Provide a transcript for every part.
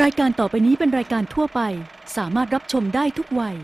รายการต่อไปนี้เป็นรายการทั่วไป สามารถรับชมได้ทุกวัย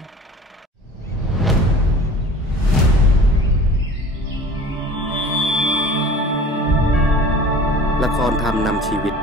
ละครทำนำชีวิต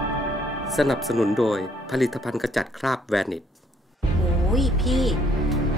สนับสนุนโดยผลิตภัณฑ์กระจัดคราบแวนิตโอ้ยพี่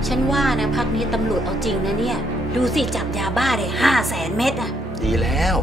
ฉันว่านะพักนี้ตำรวจเอาจริงนะเนี่ย ดูสิจับยาบ้าได้ห้าแสนเม็ดอะดีแล้ว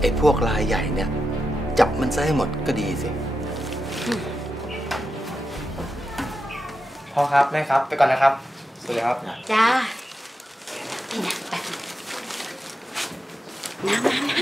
ไอ้พวกรายใหญ่เนี่ย จับมันซะให้หมดก็ดีสิ พ่อครับแม่ครับไปก่อนนะครับ สวัสดีครับ จ้าพี่นะแป๊บน้ำน้ำน้ำ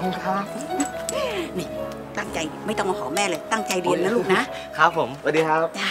น้ำครับนี่ตั้งใจไม่ต้องมาขอแม่เลย ตั้งใจเรียนนะลูกนะ ครับผมสวัสดีครับจ้า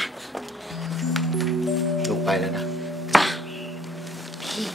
ลูกไปแล้วนะพี่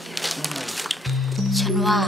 ฉันว่า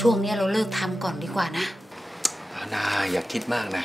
ช่วงเนี้ยเราเลิกทำก่อนดีกว่านะอา นาอย่าคิดมากนะ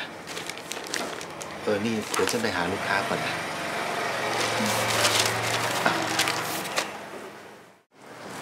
เออ นี่เดี๋ยวฉันไปหาลูกค้าก่อนนะ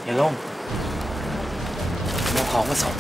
อย่าลงเอาของมาส่ง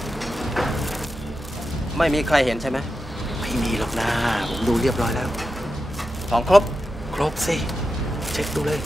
ไม่มีใครเห็นใช่ไหมไม่มีหรอกนะผมดูเรียบร้อยแล้ว ของครบ ครบสิ เช็คดูเลย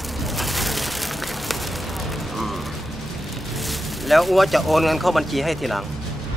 แล้วอ้วจะโอนเงินเข้าบัญชีให้ทีหลัง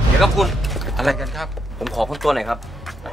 เดี๋ยวครับคุณ อะไรกันครับ ผมขอค้นตัวหน่อยครับ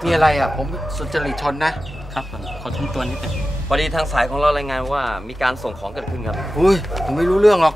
มีอะไรอะ ผมสุจริตชนนะ ครับผมขอทุ่มตัวนิดนึงพอดีทางสายของเรารายงานว่ามีการส่งของเกิดขึ้นครับ อุ้ย ผมไม่รู้เรื่องหรอก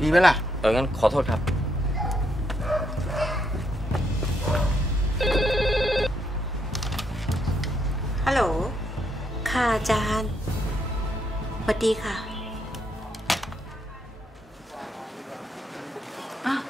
มีไหมล่ะ เอองั้นขอโทษครับ ฮัลโหล ค่ะอาจารย์สวัสดีค่ะอ้าว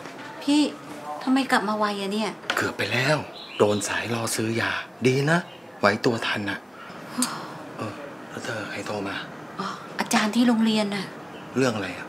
พี่ทำไมกลับมาไวอะเนี่ย เกือบไปแล้ว โดนสายรอซื้อยา ดีนะไหวตัวทันน่ะเออแล้วเธอใครโทรมาอ๋ออาจารย์ที่โรงเรียนน่ะ เรื่องอะไรอะ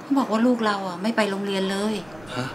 เขาบอกว่าลูกเราอะไม่ไปโรงเรียนเลยฮะ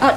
เออ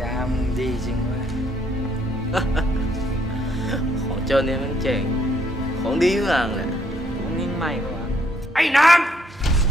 ยามดีจริงเว้ยของเจ้าเนี่ยมันเจ๋งของดีมากเลย นิ่งใหม่กว่าไอ้น้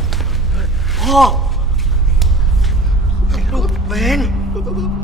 ำพ่อไอ้ลูกเบน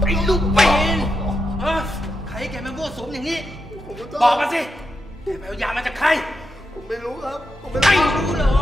ไอ้ลูกเบนเออใครให้แกมามั่วสุมอย่างนี้ บอกมาสิแกไปเอายามาจากใคร ผมไม่รู้ครับ ผมไม่รู้เหรอ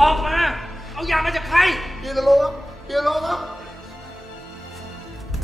บอกมา เอายามาจากใคร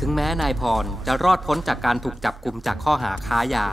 ถึงแม้นายพรจะรอดพ้นจากการถูกจับกลุ่มจากข้อหาค้ายา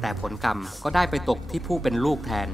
แต่ผลกรรมก็ได้ไปตกที่ผู้เป็นลูกแทน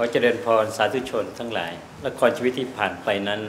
ขอเจริญพรสาธุชนทั้งหลาย ละครชีวิตที่ผ่านไปนั้น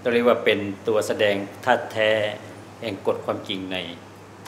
เราเรียกว่าเป็นตัวแสดงท่าแท้แห่งกฎความจริงใน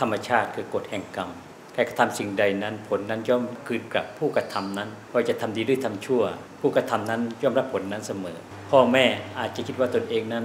ธรรมชาติคือกฎแห่งกรรมใครกระทำสิ่งใดนั้นผลนั้นย่อมคืนกับผู้กระทำนั้นว่าจะทำดีหรือทำชั่ว ผู้กระทำนั้นย่อมรับผลนั้นเสมอ พ่อแม่อาจจะคิดว่าตนเองนั้น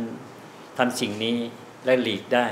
ทำสิ่งนี้และหลีกได้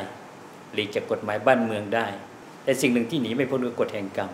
หลีกจากกฎหมายบ้านเมืองได้ แต่สิ่งหนึ่งที่หนีไม่พ้นคือกฎแห่งกรรม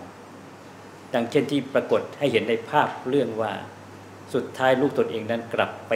ดังเช่นที่ปรากฏให้เห็นในภาพเรื่องว่าสุดท้ายลูกตนเองนั้นกลับไป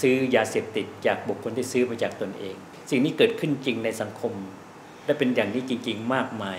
ซื้อยาเสพติดจากบุคคลที่ซื้อมาจากตนเอง สิ่งนี้เกิดขึ้นจริงในสังคม และเป็นอย่างนี้จริง ๆ มากมาย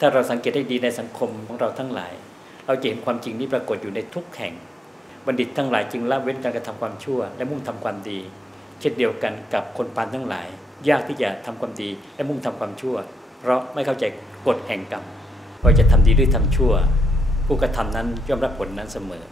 ถ้าเราสังเกตให้ดีในสังคมของเราทั้งหลาย เราจะเห็นความจริงนี้ปรากฏอยู่ในทุกแห่ง บัณฑิตทั้งหลายจึงละเว้นการกระทำความชั่ว และมุ่งทำความดี เช่นเดียวกันกับคนปานทั้งหลาย ยากที่จะทำความดีและมุ่งทำความชั่ว เพราะไม่เข้าใจกฎแห่งกรรมว่าจะทำดีหรือทำชั่ว ผู้กระทำนั้นย่อมรับผลนั้นเสมอ